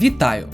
Вітаю!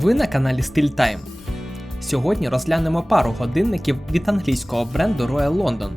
Ви на каналі Style Time. Сьогодні розглянемо пару годинників від англійського бренду Royal London.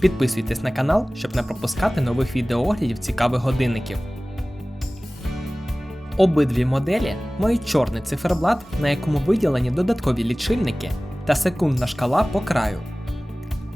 Підписуйтесь на канал, щоб не пропускати нових відеооглядів цікавих годинників. Обидві моделі мають чорний циферблат, на якому виділені додаткові лічильники та секундна шкала по краю.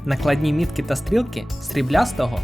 Накладні мітки та стрілки сріблястого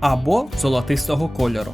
або золотистого кольору.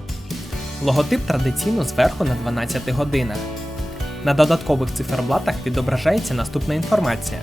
Логотип традиційно зверху на 12 годинах. На додаткових циферблатах відображається наступна інформація: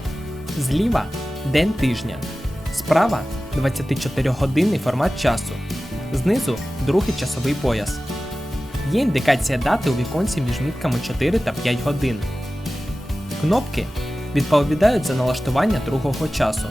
зліва день тижня, справа 24-годинний формат часу, знизу другий часовий пояс. Є індикація дати у віконці між мітками 4 та 5 годин. Кнопки відповідають за налаштування другого часу.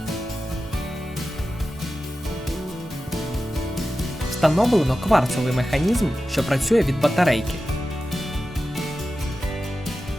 Встановлено кварцовий механізм, що працює від батарейки.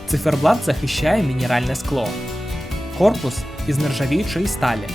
Циферблат захищає мінеральне скло. Корпус із нержавіючої сталі.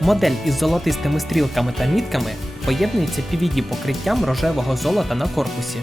Модель із золотистими стрілками та мітками поєднується PVD покриттям рожевого золота на корпусі.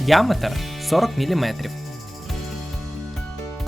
Діаметр 40 мм.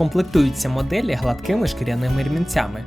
Комплектуються моделі гладкими шкіряними ремінцями.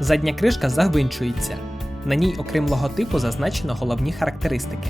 Задня кришка загвинчується. На ній, окрім логотипу, зазначено головні характеристики.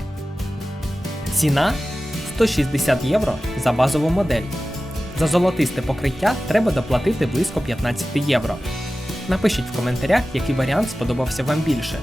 Ціна 160 євро за базову модель. За золотисте покриття треба доплатити близько 15 євро. Напишіть в коментарях, який варіант сподобався вам більше.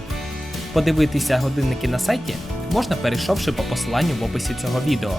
Подивитися годинники на сайті можна перейшовши по посиланню в описі цього відео.